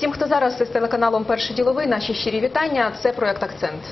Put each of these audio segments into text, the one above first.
Усім, хто зараз із телеканалом Перший діловий, наші щирі вітання. Це проект Акцент.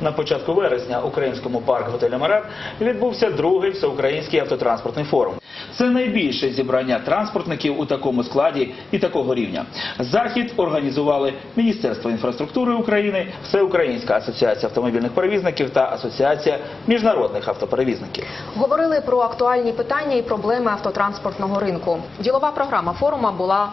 На початку вересня у українському парк готелі Марат відбувся другий всеукраїнський автотранспортний форум. Це найбільше зібрання транспортників у такому складі і такого рівня. Захід організували Міністерство інфраструктури України, Всеукраїнська асоціація автомобільних перевізників та Асоціація міжнародних автоперевізників. Говорили про актуальні питання і проблеми автотранспортного ринку. Ділова програма форума була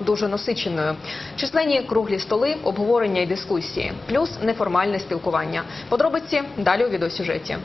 дуже насиченою. Численні круглі столи, обговорення і дискусії, плюс неформальне спілкування. Подробиці далі у відеосюжеті.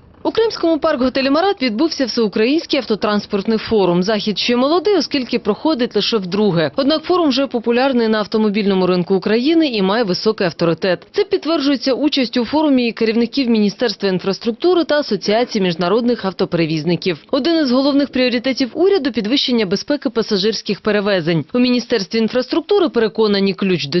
У Кримському парк-готелі «Марат» відбувся всеукраїнський автотранспортний форум. Захід ще молодий, оскільки проходить лише вдруге. Однак форум вже популярний на автомобільному ринку України і має високий авторитет. Це підтверджується участю у форумі і керівників Міністерства інфраструктури та Асоціації міжнародних автоперевізників. Один із головних пріоритетів уряду – підвищення безпеки пасажирських перевезень. У Міністерстві інфраструктури переконані ключ до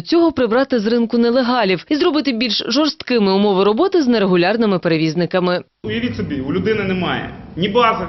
цього – прибрати з ринку нелегалів і зробити більш жорсткими умови роботи з нерегулярними перевізниками. Уявіть собі, у людини немає ні бази,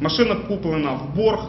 машина куплена в борг,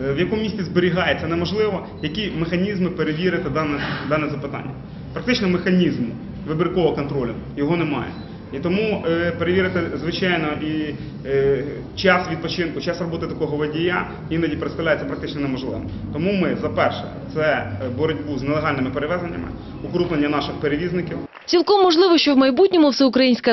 е, в якому місці зберігається неможливо, які механізми перевірити дане, дане запитання. Практично механізму вибіркового контролю його немає. І тому е, перевірити, звичайно, і е, час відпочинку, час роботи такого водія іноді представляється практично неможливим. Тому ми, за перше, це е, боротьбу з нелегальними перевезеннями, укрупнення наших перевізників. Цілком можливо, що в майбутньому Всеукраїнська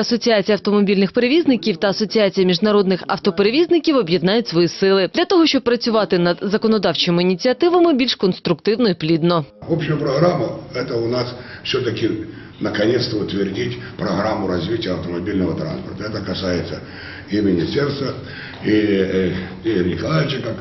асоціація автомобільних перевізників та Асоціація міжнародних автоперевізників об'єднають свої сили для того, щоб працювати над законодавчими ініціативами більш конструктивно і плідно. Общая программа – это у нас все-таки наконец-то утвердить программу развития автомобильного транспорта. Это касается и министерства, и, э, и Николаевича, как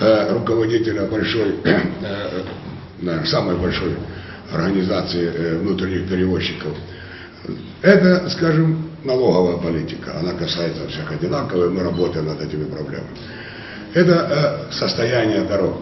э, руководителя большой, э, наверное, самой большой организации внутренних перевозчиков. Это, скажем, налоговая политика. Она касается всех одинаково, мы работаем над этими проблемами. Это состояние дорог.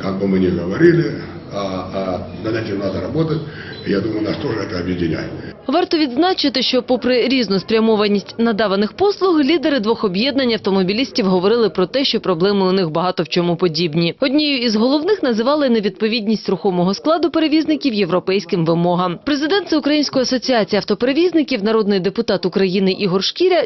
Как бы мы ни говорили, а, а над этим надо работать. Я думаю, нас тоже это объединяет. Варто відзначити, що попри різну спрямованість надаваних послуг, лідери двох об'єднань автомобілістів говорили про те, що проблеми у них багато в чому подібні. Однією із головних називали невідповідність рухомого складу перевізників європейським вимогам. Президент Всеукраїнської асоціації автоперевізників, народний депутат України Ігор Шкіря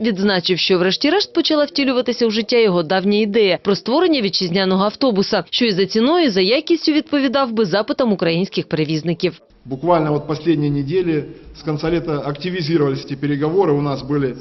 відзначив, що врешті-решт почала втілюватися у життя його давня ідея про створення вітчизняного автобуса, що і за ціною, і за якістю відповідав би запитам українських перевізників. Буквально вот последние недели с конца лета активизировались эти переговоры. У нас были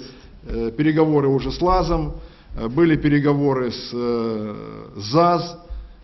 э, переговоры уже с ЛАЗом, э, были переговоры с э, ЗАЗ.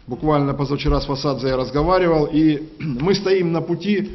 Буквально позавчера с Фасадзе я разговаривал. И мы стоим на пути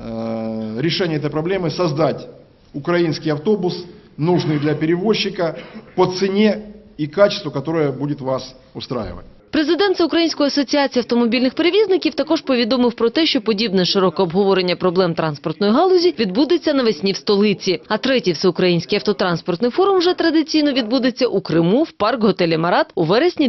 э, решения этой проблемы создать украинский автобус, нужный для перевозчика, по цене и качеству, которое будет вас устраивать. Президент Всеукраїнської асоціації автомобільних перевізників також повідомив про те, що подібне широке обговорення проблем транспортної галузі відбудеться навесні в столиці. А третій всеукраїнський автотранспортний форум вже традиційно відбудеться у Криму в парк-готелі «Марат» у вересні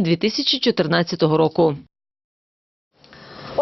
2014 року.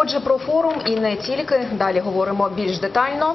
Отже, про форум і не тільки далі говоримо більш детально.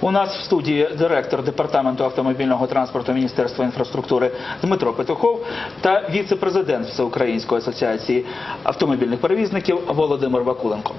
У нас в студії директор департаменту автомобільного транспорту Міністерства інфраструктури Дмитро Петухов та віце-президент Всеукраїнської асоціації автомобільних перевізників Володимир Вакуленко.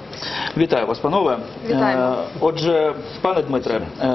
Вітаю вас, панове. Вітаємо. Е, Отже, пане Дмитре, е,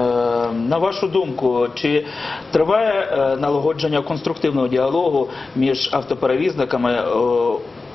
на вашу думку, чи триває е, налагодження конструктивного діалогу між автоперевізниками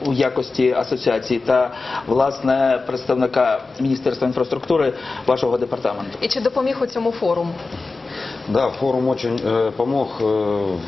у якості асоціації та власне представника Міністерства інфраструктури вашого департаменту? І чи допоміг у цьому форум? Да, форум очень э, помог э,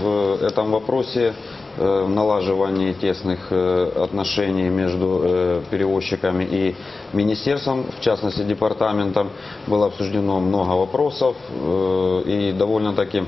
в этом вопросе э, в налаживании тесных э, отношений между э, перевозчиками и министерством, в частности департаментом. Было обсуждено много вопросов э, и довольно-таки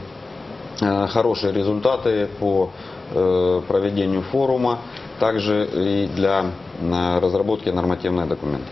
э, хорошие результаты по э, проведению форума, также и для э, разработки нормативных документов.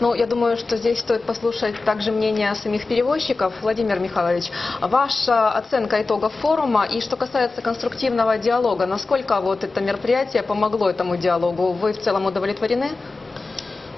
Ну, я думаю, что здесь стоит послушать также мнение самих перевозчиков. Владимир Михайлович, ваша оценка итогов форума и что касается конструктивного диалога, насколько вот это мероприятие помогло этому диалогу? Вы в целом удовлетворены?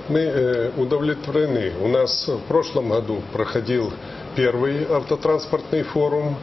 Мы э, удовлетворены. У нас в прошлом году проходил первый автотранспортный форум,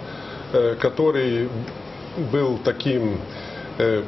э, который был таким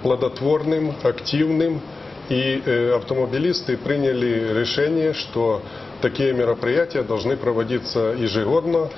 плодотворным, активным. И э, автомобилисты приняли решение, что такие мероприятия должны проводиться ежегодно.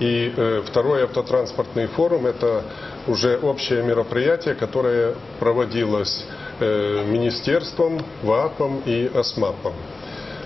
И э, второй автотранспортный форум – это уже общее мероприятие, которое проводилось э, Министерством, ВАПом и ОСМАПом.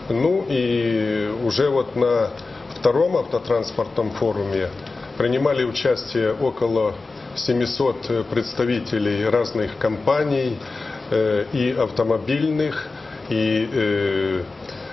Ну и уже вот на втором автотранспортном форуме принимали участие около 700 представителей разных компаний э, и автомобильных, и э,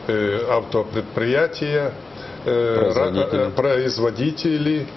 э, автопредприятия, э, Производители. э, производители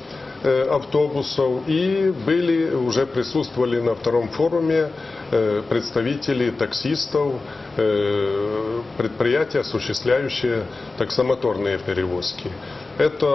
э, автобусов и были уже присутствовали на втором форуме э, представители таксистов, э, предприятия, осуществляющие таксомоторные перевозки. Это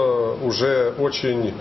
уже очень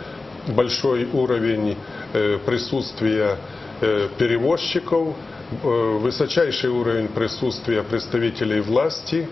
большой уровень э, присутствия э, перевозчиков, э, высочайший уровень присутствия представителей власти.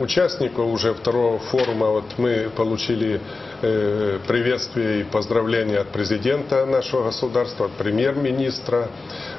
Участников уже второго форума вот мы получили приветствие и поздравления от президента нашего государства, от премьер-министра,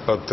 от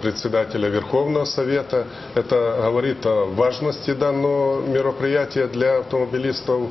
председателя Верховного Совета. Это говорит о важности данного мероприятия для автомобилистов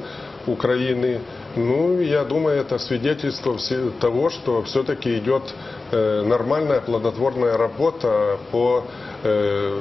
Украины. Ну, я думаю, это свидетельство того, что все-таки идет э, нормальная плодотворная работа по э,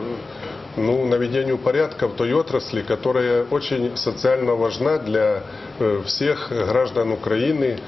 ну, наведению порядка в той отрасли, которая очень социально важна для э, всех граждан Украины,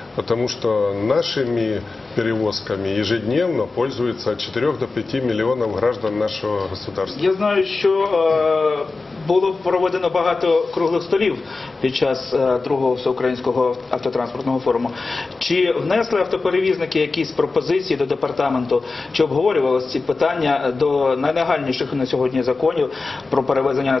потому что нашими перевозками ежедневно пользуется от 4 до 5 миллионов граждан нашего государства. Я знаю, е, було проведено багато круглих столів під час е, другого всеукраїнського автотранспортного форуму. Чи внесли автоперевізники якісь пропозиції до департаменту, чи обговорювалися ці питання до найнагальніших на сьогодні законів про перевезення на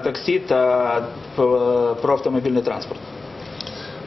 таксі та е, про автомобільний транспорт?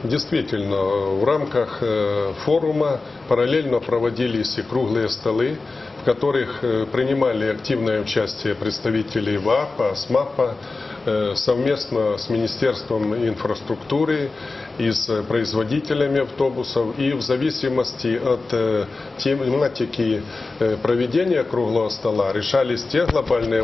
Действительно, в рамках э, форума параллельно проводились и круглые столы, в которых э, принимали активное участие представители ВАПа, СМАПа, э, совместно с Министерством инфраструктуры и с производителями автобусов. И в зависимости от э, тематики э, проведения круглого стола решались те глобальные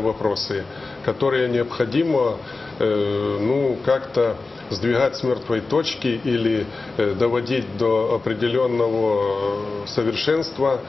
вопросы, которые необходимо э, ну, как-то сдвигать с мертвой точки или э, доводить до определенного э, совершенства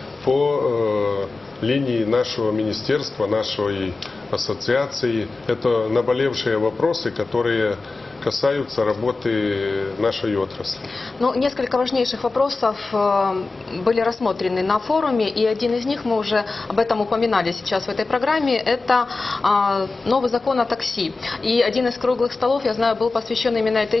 по э, линии нашего министерства, нашей ассоциации. Это наболевшие вопросы, которые касаются работы нашей отрасли. Ну, несколько важнейших вопросов э, были рассмотрены на форуме, и один из них мы уже об этом упоминали сейчас в этой программе, это а, новый закон о такси. И один из круглых столов, я знаю, был посвящен именно этой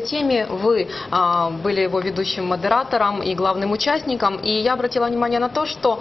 теме. Вы а, были его ведущим модератором и главным участником, и я обратила внимание на то, что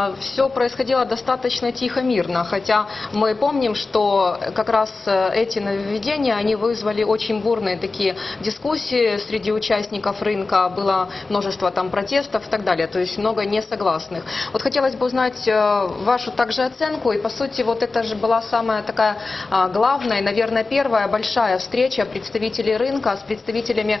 все происходило достаточно тихо, мирно, хотя мы помним, что как раз э, эти нововведения, они вызвали очень бурные такие дискуссии среди участников рынка, было множество там протестов и так далее, то есть много несогласных. Вот хотелось бы узнать э, вашу также оценку, и по сути вот это же была самая такая а, главная, наверное, первая большая встреча представителей рынка с представителями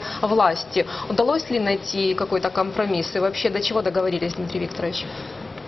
власти. Удалось ли найти какой-то компромисс и вообще до чего договорились, Дмитрий Викторович?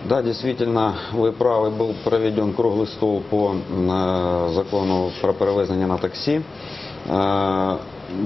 Да, действительно, вы правы, был проведен круглый стол по э, закону про перевезення на такси. Э,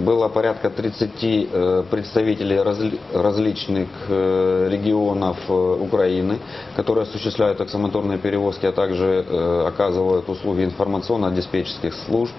Было порядка 30 э, представителей разли- различных э, регионов э, Украины, которые осуществляют таксомоторные перевозки, а также оказывают услуги информационно-диспетчерских служб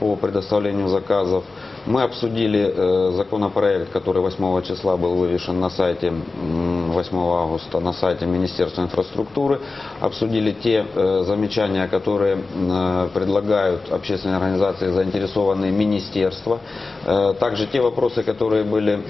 по предоставлению заказов. Мы обсудили э, законопроект, который 8 числа был вывешен на сайте, м, 8 августа на сайте Министерства инфраструктуры. Обсудили те э, замечания, которые э, предлагают общественные организации, заинтересованные министерства. Также те вопросы, которые были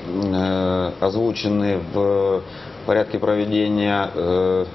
озвучены в порядке проведения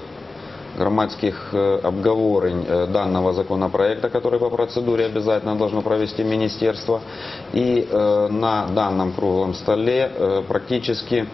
громадских э, обговорень э, данного законопроекта, который по процедуре обязательно должно провести министерство. И э, на данном круглом столе практически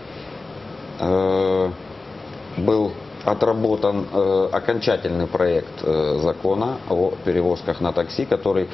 был отработан окончательный проект закона о перевозках на такси, который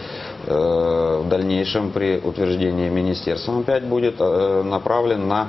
в дальнейшем при утверждении министерством опять будет направлен на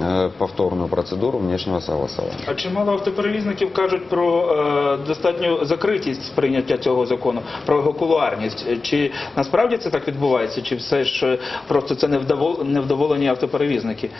э, повторную процедуру внешнего согласования. А чимало автоперевізників кажуть про е, достатню закритість прийняття цього закону, про його кулуарність. Е, Чи насправді це так відбувається, чи все ж е, просто це невдовол- невдоволені автоперевізники?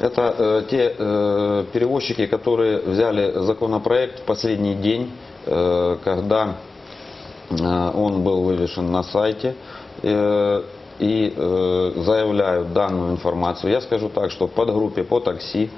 Это э, те э, перевозчики, которые взяли законопроект в последний день, э, когда э, он был вывешен на сайте э, и э, заявляют данную информацию. Я скажу так, что в подгруппе по такси,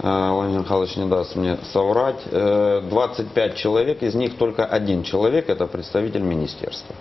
э, Владимир Михайлович не даст мне соврать, э, 25 человек, из них только один человек это представитель министерства.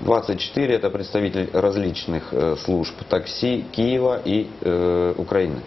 24 это представитель различных э, служб такси Киева и э, Украины.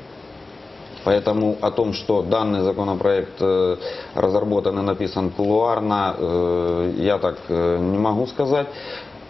Поэтому о том, что данный законопроект э, разработан и написан кулуарно, э, я так э, не могу сказать.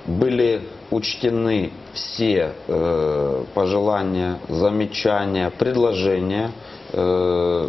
Были учтены все э, пожелания, замечания, предложения э,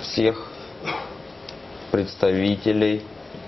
всех представителей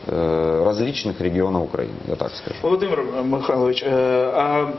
э, различных регионов Украины, я так скажу. Володимир Михайлович, е, а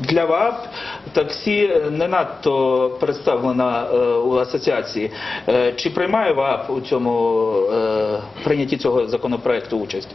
для ВАП таксі не надто представлена е, у асоціації. Е, Чи приймає ВАП у цьому е, прийнятті цього законопроекту участь?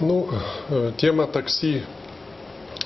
Ну, тема такси.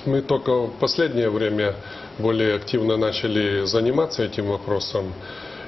Мы только в последнее время более активно начали заниматься этим вопросом.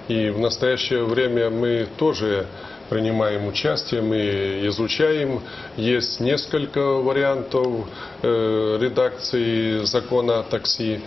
И в настоящее время мы тоже принимаем участие, мы изучаем. Есть несколько вариантов э, редакции закона о такси.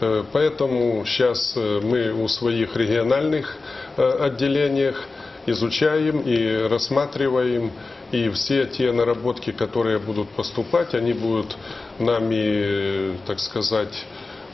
Э, Поэтому сейчас э, мы у своих региональных э, отделениях изучаем и рассматриваем. И все те наработки, которые будут поступать, они будут нами, э, так сказать,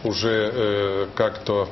уже э, как-то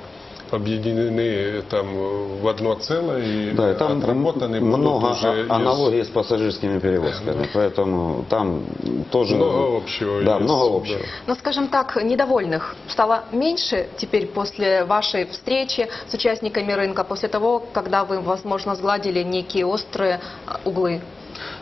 объединены там в одно целое и Да, и там отработаны будут много уже а- аналогий с пассажирскими перевозками, поэтому там тоже Много общего Да, есть, много да. общего. Но, скажем так, недовольных стало меньше теперь после вашей встречи с участниками рынка, после того, когда вы, возможно, сгладили некие острые углы.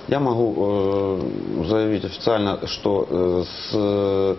Я могу э, заявить официально, что э, с,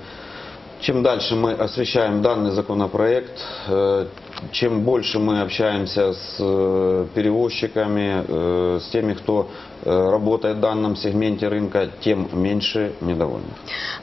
чем дальше мы освещаем данный законопроект, э, чем больше мы общаемся с э, перевозчиками, э, с теми, кто э, работает в данном сегменте рынка, тем меньше недовольных.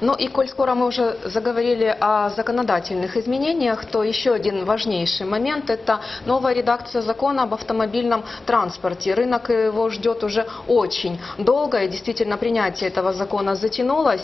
Ну и коль скоро мы уже заговорили о законодательных изменениях, то еще один важнейший момент – это новая редакция закона об автомобильном транспорте. Рынок его ждет уже очень долго, и действительно принятие этого закона затянулось.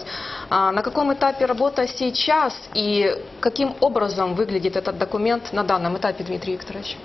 А на каком этапе работа сейчас и каким образом выглядит этот документ на данном этапе, Дмитрий Викторович?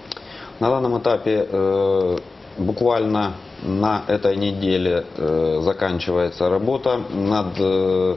На данном этапе э, буквально на этой неделе э, заканчивается работа над э,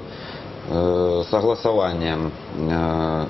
э, согласованием э,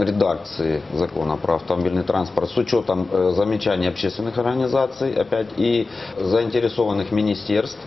редакции закона про автомобильный транспорт с учетом э, замечаний общественных организаций опять и заинтересованных министерств.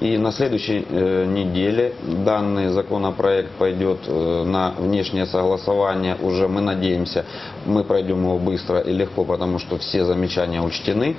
И на следующей э, неделе данный законопроект пойдет э, на внешнее согласование. Уже мы надеемся, мы пройдем его быстро и легко, потому что все замечания учтены.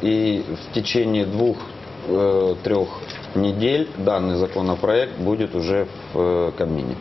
И в течение двух-трех недель данный законопроект будет уже в Кабмине.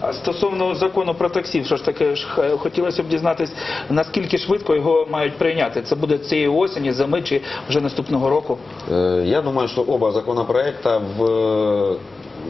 А стосовно закону про таксі, що ж таке ж х- хотілося б дізнатись, наскільки швидко його мають прийняти? Це буде цієї осені, зими чи вже наступного року? Э, Я думаю, что оба законопроекта в э,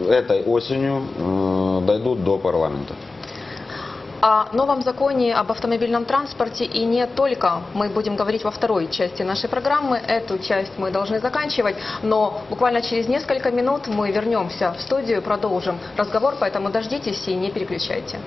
этой осенью э, дойдут до парламента. О новом законе об автомобильном транспорте и не только мы будем говорить во второй части нашей программы. Эту часть мы должны заканчивать, но буквально через несколько минут мы вернемся в студию, продолжим разговор, поэтому дождитесь и не переключайте.